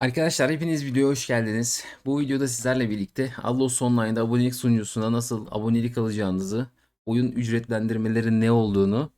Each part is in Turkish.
Arkadaşlar hepiniz videoya hoş geldiniz. Bu videoda sizlerle birlikte Allos Online'da abonelik sunucusuna nasıl abonelik alacağınızı, oyun ücretlendirmeleri ne olduğunu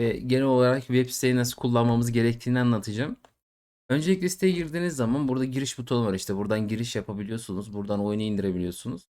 ve genel olarak web siteyi nasıl kullanmamız gerektiğini anlatacağım. Öncelikle siteye girdiğiniz zaman burada giriş butonu var işte buradan giriş yapabiliyorsunuz. Buradan oyunu indirebiliyorsunuz.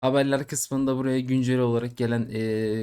Haberler kısmında buraya güncel olarak gelen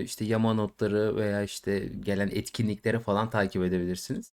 işte yama notları veya işte gelen etkinlikleri falan takip edebilirsiniz.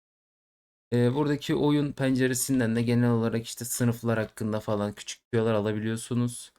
Ee, buradaki oyun penceresinden de genel olarak işte sınıflar hakkında falan küçük tüyolar alabiliyorsunuz.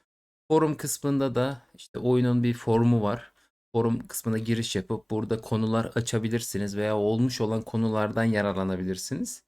Forum kısmında da işte oyunun bir forumu var. Forum kısmına giriş yapıp burada konular açabilirsiniz veya olmuş olan konulardan yararlanabilirsiniz.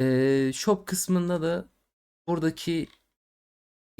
Ee, shop kısmında da buradaki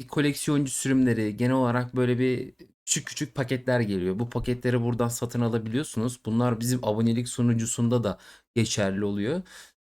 koleksiyoncu sürümleri genel olarak böyle bir küçük küçük paketler geliyor. Bu paketleri buradan satın alabiliyorsunuz. Bunlar bizim abonelik sunucusunda da geçerli oluyor.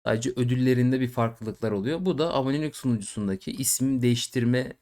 Sadece ödüllerinde bir farklılıklar oluyor. Bu da abonelik sunucusundaki isim değiştirme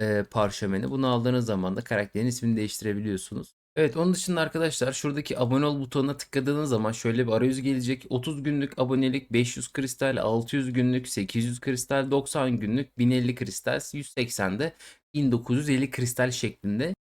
e, parşömeni. Bunu aldığınız zaman da karakterin ismini değiştirebiliyorsunuz. Evet onun dışında arkadaşlar şuradaki abone ol butonuna tıkladığınız zaman şöyle bir arayüz gelecek. 30 günlük abonelik 500 kristal, 600 günlük 800 kristal, 90 günlük 1050 kristal, 180 de 1950 kristal şeklinde.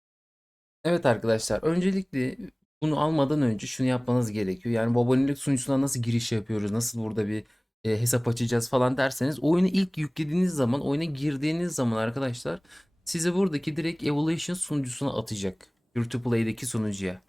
Evet arkadaşlar öncelikle bunu almadan önce şunu yapmanız gerekiyor. Yani bu abonelik sunucusuna nasıl giriş yapıyoruz, nasıl burada bir e, hesap açacağız falan derseniz oyunu ilk yüklediğiniz zaman, oyuna girdiğiniz zaman arkadaşlar sizi buradaki direkt Evolution sunucusuna atacak. YouTube Play'deki sunucuya.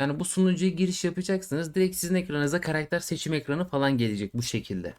Yani bu sunucuya giriş yapacaksınız. Direkt sizin ekranınıza karakter seçim ekranı falan gelecek bu şekilde.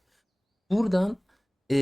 Buradan e,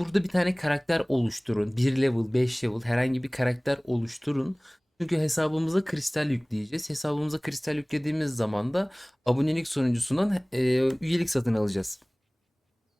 burada bir tane karakter oluşturun. 1 level, 5 level herhangi bir karakter oluşturun. Çünkü hesabımıza kristal yükleyeceğiz. Hesabımıza kristal yüklediğimiz zaman da abonelik sunucusundan e, üyelik satın alacağız.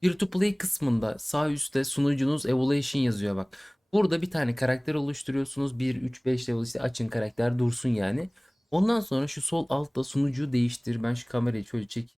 Free kısmında sağ üstte sunucunuz evaluation yazıyor bak. Burada bir tane karakter oluşturuyorsunuz. 1, 3, 5 level işte açın karakter dursun yani. Ondan sonra şu sol altta sunucuyu değiştir. Ben şu kamerayı şöyle çek.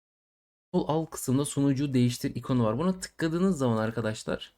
Sol alt kısımda sunucuyu değiştir ikonu var. Buna tıkladığınız zaman arkadaşlar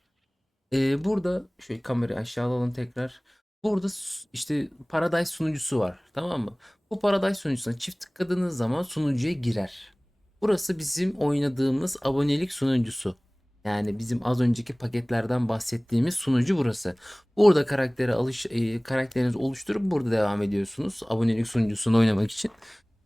ee, burada şöyle kamerayı aşağı alalım tekrar. Burada işte Paradise sunucusu var. Tamam mı? Bu Paradise sunucusuna çift tıkladığınız zaman sunucuya girer. Burası bizim oynadığımız abonelik sunucusu. Yani bizim az önceki paketlerden bahsettiğimiz sunucu burası. Burada karakteri alış e, karakterinizi oluşturup burada devam ediyorsunuz. Abonelik sunucusunu oynamak için.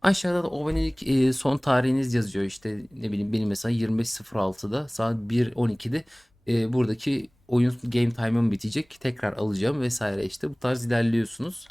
Aşağıda da abonelik e, son tarihiniz yazıyor. İşte ne bileyim benim mesela 25.06'da saat 1.12'de e, buradaki oyun game time'ım bitecek. Tekrar alacağım vesaire işte bu tarz ilerliyorsunuz.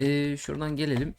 E, şuradan gelelim.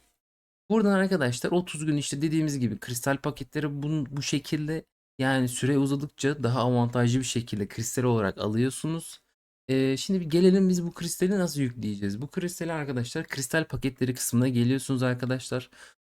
Buradan arkadaşlar 30 gün işte dediğimiz gibi kristal paketleri bu, bu şekilde yani süre uzadıkça daha avantajlı bir şekilde kristal olarak alıyorsunuz. Ee, şimdi bir gelelim biz bu kristali nasıl yükleyeceğiz? Bu kristali arkadaşlar kristal paketleri kısmına geliyorsunuz arkadaşlar.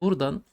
Buradan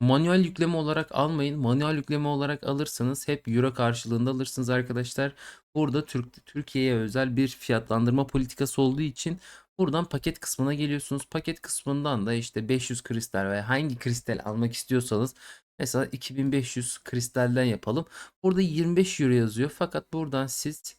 manuel yükleme olarak almayın. Manuel yükleme olarak alırsanız hep euro karşılığında alırsınız arkadaşlar. Burada Türk Türkiye'ye özel bir fiyatlandırma politikası olduğu için Buradan paket kısmına geliyorsunuz. Paket kısmından da işte 500 kristal veya hangi kristal almak istiyorsanız mesela 2500 kristalden yapalım. Burada 25 euro yazıyor. Fakat buradan siz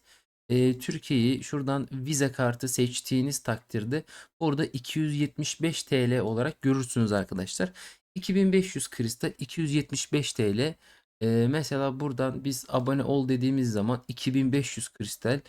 e, Türkiye'yi şuradan vize kartı seçtiğiniz takdirde burada 275 TL olarak görürsünüz arkadaşlar. 2500 kristal 275 TL. E, mesela buradan biz abone ol dediğimiz zaman 2500 kristal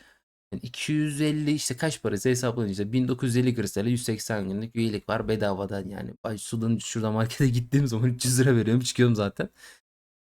yani 250 işte kaç parası hesaplanınca 1950 kristale 180 günlük üyelik var bedavadan yani. Ay sudan şurada markete gittiğim zaman 300 lira veriyorum çıkıyorum zaten.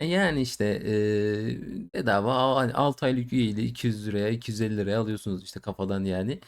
E Yani işte e, bedava 6 aylık üyeliği 200 liraya 250 liraya alıyorsunuz işte kafadan yani.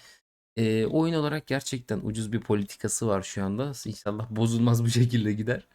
E, oyun olarak gerçekten ucuz bir politikası var şu anda. İnşallah bozulmaz bu şekilde gider.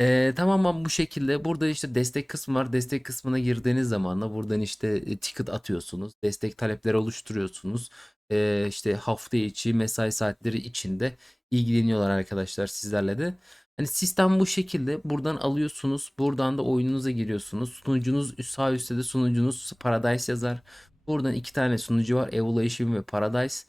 Ee, tamamen bu şekilde. Burada işte destek kısmı var. Destek kısmına girdiğiniz zaman da buradan işte e, ticket atıyorsunuz. Destek talepleri oluşturuyorsunuz. Ee, işte hafta içi mesai saatleri içinde ilgileniyorlar arkadaşlar sizlerle de. Hani sistem bu şekilde. Buradan alıyorsunuz. Buradan da oyununuza giriyorsunuz. Sunucunuz üst- sağ üstte de sunucunuz Paradise yazar. Buradan iki tane sunucu var. Evolution ve Paradise.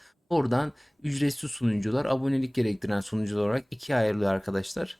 Oradan ücretsiz sunucular, abonelik gerektiren sunucular olarak ikiye ayrılıyor arkadaşlar.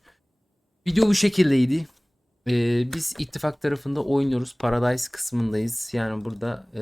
Video bu şekildeydi. Ee, biz ittifak tarafında oynuyoruz. Paradise kısmındayız. Yani burada e,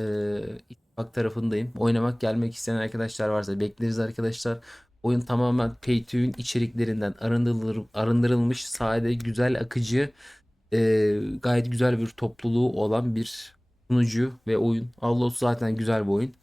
ittifak tarafındayım. Oynamak gelmek isteyen arkadaşlar varsa bekleriz arkadaşlar. Oyun tamamen pay içeriklerinden arındırılır, arındırılmış, sade, güzel, akıcı, e, gayet güzel bir topluluğu olan bir sunucu ve oyun. Outlaws zaten güzel bir oyun.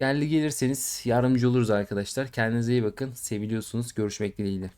Geldi gelirseniz yardımcı oluruz arkadaşlar. Kendinize iyi bakın. Seviliyorsunuz. Görüşmek dileğiyle.